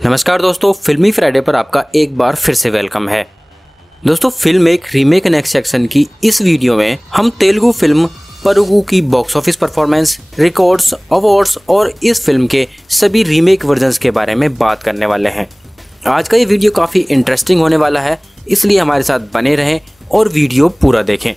नमस्कार दोस्तों, फिल्मी फ्राइडे पर आपका एक बार फिर से वेलकम है। दोस्तों, फ़िल्म एक रीमेक नेक्स्ट सेक्शन की इस वीडियो में हम तेलुगु फ़िल्म परुगु की box office performance records awards और इस फ़िल्म के सभी रीमेक वर्जन्स के बारे में बात करने वाले हैं। आज का ये वीडियो काफ़ी इंटरेस्टिंग होने वाला है, इसलिए हमारे साथ बने रहें और वीडियो पूरा देखें।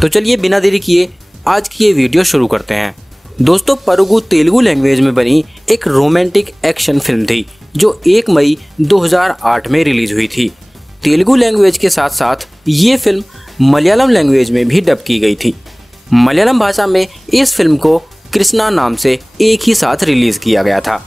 तो चलिए बिना देरी किए आज की ये वीडियो शुरू करते हैं। दोस्तों, परुगु तेलुगु लैंग्वेज में बनी एक रोमांटिक एक्शन फ़िल्म थी, जो 1 मई 2008 में रिलीज़ हुई थी। तेलुगु लैंग्वेज के साथ साथ ये फ़िल्म मलयालम लैंग्वेज में भी डब की गई थी। मलयालम भाषा में इस फ़िल्म को कृष्णा नाम से एक ही साथ रिलीज़ किया गया था।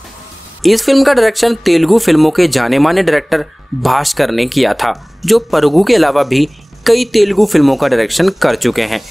इस फ़िल्म का डायरेक्शन तेलुगु फ़िल्मों के जाने माने डायरेक्टर भास्कर ने किया था, जो परुगु के अलावा भी कई तेलुगु फ़िल्मों का डायरेक्शन कर चुके हैं।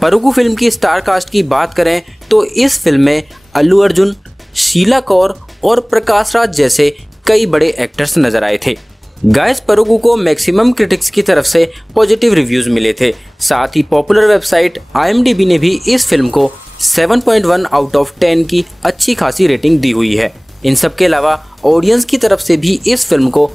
परुगु फ़िल्म की स्टार कास्ट की बात करें तो इस फ़िल्म में अल्लू अर्जुन, शीला कौर और प्रकाश राज जैसे कई बड़े एक्टर्स नज़र आए थे। गायस, परुगु को मैक्सिमम क्रिटिक्स की तरफ़ से पॉजिटिव रिव्यूज़ मिले थे। साथ ही पॉपुलर वेबसाइट आईएमडीबी ने भी इस फ़िल्म को 7.1 आउट ऑफ़ 10 की अच्छी खासी रेटिंग दी हुई है। इन सब के अलावा ऑडियंस की तरफ़ से भी इस फ़िल्म को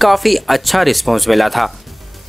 काफ़ी अच्छा रिस्पॉन्स मिला था।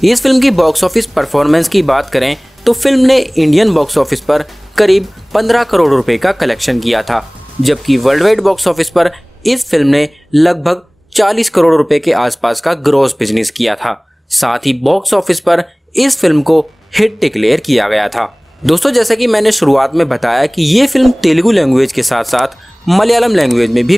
इस फ़िल्म की बॉक्स ऑफ़िस परफॉर्मेंस की बात करें तो फ़िल्म ने इंडियन बॉक्स ऑफ़िस पर करीब 15 करोड़ रुपए का कलेक्शन किया था, जबकि वर्ल्ड वाइड बॉक्स ऑफ़िस पर इस फ़िल्म ने लगभग 40 करोड़ रुपए के आसपास का ग्रोस बिज़नेस किया था। साथ ही बॉक्स ऑफ़िस पर इस फ़िल्म को हिट डिक्लेयर किया गया था। दोस्तों, जैसा कि मैंने शुरुआत में बताया कि ये फ़िल्म तेलुगु लैंग्वेज के साथ साथ मलयालम लैंग्वेज में भी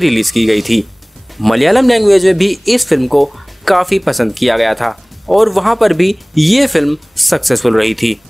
रिलीज़ की गई थी। मलयालम लैंग्वेज में भी इस फ़िल्म को काफ़ी पसंद किया गया था और वहाँ पर भी ये फ़िल्म सक्सेसफुल रही थी।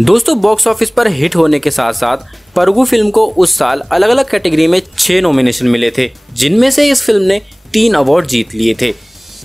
दोस्तों बॉक्स ऑफ़िस पर हिट होने के साथ साथ परगु फ़िल्म को उस साल अलग अलग कैटेगरी में छह नॉमिनेशन मिले थे, जिनमें से इस फ़िल्म ने तीन अवार्ड जीत लिए थे।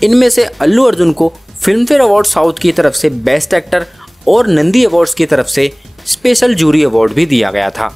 इनमें से अल्लू अर्जुन को फ़िल्म फेयर अवार्ड साउथ की तरफ़ से बेस्ट एक्टर और नंदी अवार्ड्स की तरफ़ से स्पेशल जूरी अवार्ड भी दिया गया था।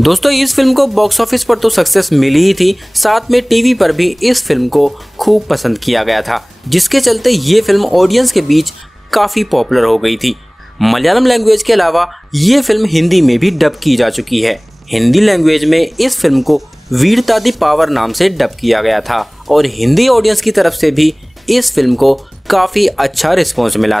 दोस्तों, इस फ़िल्म को बॉक्स ऑफ़िस पर तो सक्सेस मिली ही थी, साथ में टीवी पर भी इस फ़िल्म को खूब पसंद किया गया था, जिसके चलते ये फ़िल्म ऑडियंस के बीच काफ़ी पॉपुलर हो गई थी। मलयालम लैंग्वेज के अलावा ये फ़िल्म हिंदी में भी डब की जा चुकी है। हिंदी लैंग्वेज में इस फ़िल्म को वीरता दी पावर नाम से डब किया गया था और हिंदी ऑडियंस की तरफ़ से भी इस फ़िल्म को काफ़ी अच्छा रिस्पॉन्स मिला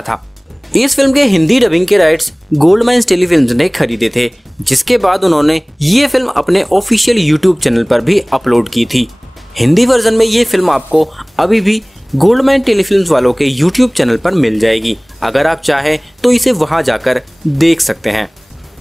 था। इस फ़िल्म के हिंदी डबिंग के राइट्स गोल्ड माइंस टेलीफिल्म ने खरीदे थे, जिसके बाद उन्होंने ये फ़िल्म अपने ऑफिशियल यूट्यूब चैनल पर भी अपलोड की थी। हिंदी वर्जन में ये फ़िल्म आपको अभी भी गोल्डमैन टेलीफिल्म्स वालों के यूट्यूब चैनल पर मिल जाएगी। अगर आप चाहें तो इसे वहाँ जाकर देख सकते हैं।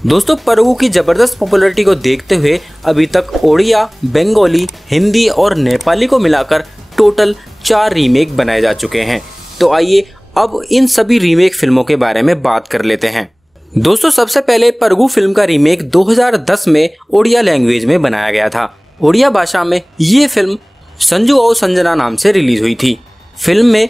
दोस्तों, परगु की ज़बरदस्त पॉपुलरिटी को देखते हुए अभी तक ओडिया, बंगाली, हिंदी और नेपाली को मिलाकर टोटल चार रीमेक बनाए जा चुके हैं। तो आइए अब इन सभी रीमेक फ़िल्मों के बारे में बात कर लेते हैं। दोस्तों, सबसे पहले परगु फ़िल्म का रीमेक 2010 में ओडिया लैंग्वेज में बनाया गया था। ओडिया भाषा में ये फ़िल्म संजू और संजना नाम से रिलीज़ हुई थी। फ़िल्म में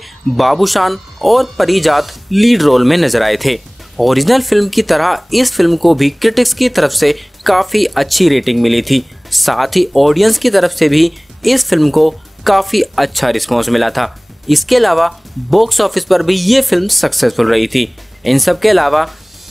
बाबूशान और परिजात लीड रोल में नज़र आए थे। ओरिजिनल फ़िल्म की तरह इस फ़िल्म को भी क्रिटिक्स की तरफ़ से काफ़ी अच्छी रेटिंग मिली थी। साथ ही ऑडियंस की तरफ़ से भी इस फ़िल्म को काफ़ी अच्छा रिस्पॉन्स मिला था। इसके अलावा बॉक्स ऑफ़िस पर भी ये फ़िल्म सक्सेसफुल रही थी। इन सब के अलावा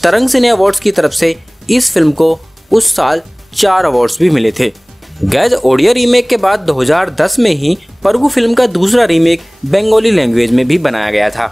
तरंग सिने अवार्ड्स की तरफ़ से इस फ़िल्म को उस साल चार अवार्ड्स भी मिले थे। गैज, ओडिया रीमेक के बाद 2010 में ही परगु फ़िल्म का दूसरा रीमेक बंगाली लैंग्वेज में भी बनाया गया था।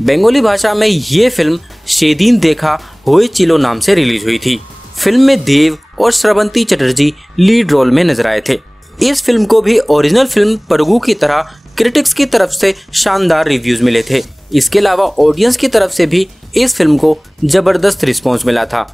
बंगाली भाषा में ये फ़िल्म शेदीन देखा हुए चिलो नाम से रिलीज़ हुई थी। फ़िल्म में देव और श्रवंती चटर्जी लीड रोल में नज़र आए थे। इस फ़िल्म को भी ओरिजिनल फ़िल्म परगु की तरह क्रिटिक्स की तरफ़ से शानदार रिव्यूज़ मिले थे। इसके अलावा ऑडियंस की तरफ़ से भी इस फ़िल्म को ज़बरदस्त रिस्पॉन्स मिला था।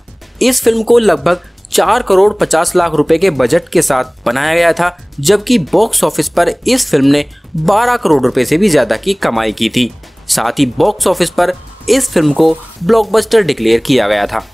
इस फ़िल्म को लगभग चार करोड़ पचास लाख रुपए के बजट के साथ बनाया गया था, जबकि बॉक्स ऑफ़िस पर इस फ़िल्म ने 12 करोड़ रुपए से भी ज़्यादा की कमाई की थी। साथ ही बॉक्स ऑफ़िस पर इस फ़िल्म को ब्लॉकबस्टर डिक्लेयर किया गया था।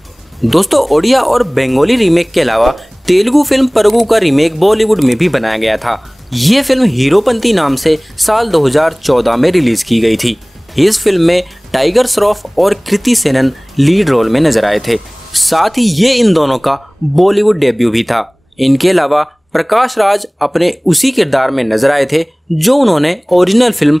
दोस्तों, ओडिया और बंगाली रीमेक के अलावा तेलुगु फ़िल्म परगु का रीमेक बॉलीवुड में भी बनाया गया था। ये फ़िल्म हीरोपंती नाम से साल 2014 में रिलीज़ की गई थी। इस फ़िल्म में टाइगर श्रॉफ और कृति सेनन लीड रोल में नज़र आए थे। साथ ही ये इन दोनों का बॉलीवुड डेब्यू भी था। इनके अलावा प्रकाश राज अपने उसी किरदार में नज़र आए थे, जो उन्होंने ओरिजिनल फ़िल्म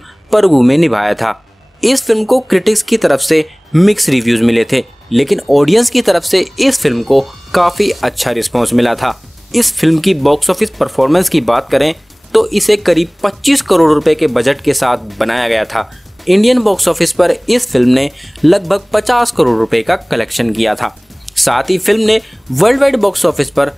परगु में निभाया था। इस फ़िल्म को क्रिटिक्स की तरफ़ से मिक्स रिव्यूज़ मिले थे, लेकिन ऑडियंस की तरफ़ से इस फ़िल्म को काफ़ी अच्छा रिस्पॉन्स मिला था। इस फ़िल्म की बॉक्स ऑफ़िस परफॉर्मेंस की बात करें तो इसे करीब 25 करोड़ रुपए के बजट के साथ बनाया गया था। इंडियन बॉक्स ऑफ़िस पर इस फ़िल्म ने लगभग 50 करोड़ रुपए का कलेक्शन किया था। साथ ही फ़िल्म ने वर्ल्ड वाइड बॉक्स ऑफ़िस पर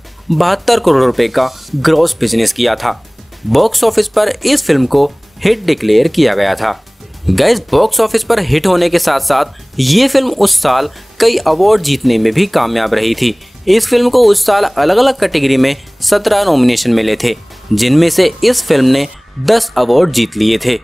बहत्तर करोड़ रुपए का ग्रॉस बिज़नेस किया था। बॉक्स ऑफ़िस पर इस फ़िल्म को हिट डिक्लेयर किया गया था। गैस बॉक्स ऑफ़िस पर हिट होने के साथ साथ ये फ़िल्म उस साल कई अवार्ड जीतने में भी कामयाब रही थी। इस फ़िल्म को उस साल अलग अलग कैटेगरी में सत्रह नॉमिनेशन मिले थे, जिनमें से इस फ़िल्म ने दस अवार्ड जीत लिए थे।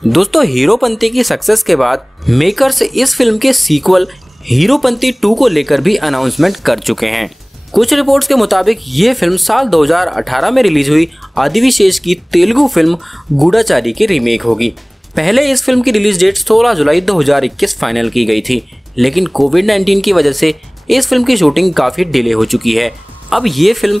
दोस्तों, हीरोपंती की सक्सेस के बाद मेकर्स इस फ़िल्म के सीक्वल हीरोपंती टू को लेकर भी अनाउंसमेंट कर चुके हैं। कुछ रिपोर्ट्स के मुताबिक ये फ़िल्म साल 2018 में रिलीज़ हुई। आदिविशेष की तेलुगु फ़िल्म गूढ़ाचारी की रीमेक होगी। पहले इस फ़िल्म की रिलीज़ डेट 16 जुलाई 2021 फाइनल की गई थी। लेकिन कोविड 19 की वजह से इस फ़िल्म की शूटिंग काफ़ी डिले हो चुकी है। अब ये फ़िल्म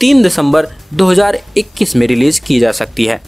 3 दिसंबर 2021 में रिलीज़ की जा सकती है।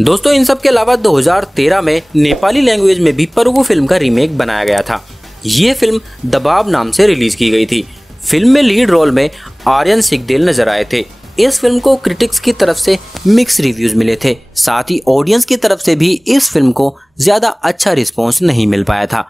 दोस्तों, इन सब के अलावा 2013 में नेपाली लैंग्वेज में भी परगु फ़िल्म का रीमेक बनाया गया था। ये फ़िल्म दबाव नाम से रिलीज़ की गई थी। फ़िल्म में लीड रोल में आर्यन सिगदेल नज़र आए थे। इस फ़िल्म को क्रिटिक्स की तरफ़ से मिक्स रिव्यूज़ मिले थे। साथ ही ऑडियंस की तरफ़ से भी इस फ़िल्म को ज़्यादा अच्छा रिस्पॉन्स नहीं मिल पाया था।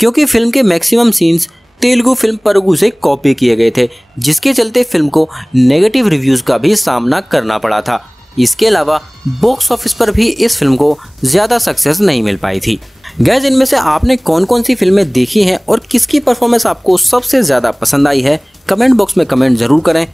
क्योंकि फ़िल्म के maximum scenes Telugu film Parugu से कॉपी किए गए थे, जिसके चलते फ़िल्म को नेगेटिव रिव्यूज़ का भी सामना करना पड़ा था। इसके अलावा बॉक्स ऑफ़िस पर भी इस फ़िल्म को ज़्यादा सक्सेस नहीं मिल पाई थी। गैज इनमें से आपने कौन कौन सी फ़िल्में देखी हैं और किसकी परफॉर्मेंस आपको सबसे ज़्यादा पसंद आई है? कमेंट बॉक्स में कमेंट ज़रूर करें।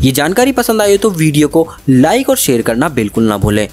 ये जानकारी पसंद आई हो तो वीडियो को लाइक और शेयर करना बिल्कुल ना भूलें।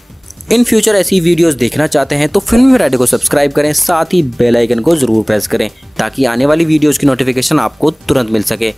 इन फ्यूचर ऐसी वीडियोस देखना चाहते हैं तो फ़िल्म वैरायटी को सब्सक्राइब करें, साथ ही बेल आइकन को ज़रूर प्रेस करें ताकि आने वाली वीडियोस की नोटिफिकेशन आपको तुरंत मिल सके।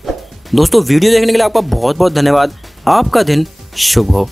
दोस्तों वीडियो देखने के लिए आपका बहुत बहुत धन्यवाद। आपका दिन शुभ हो।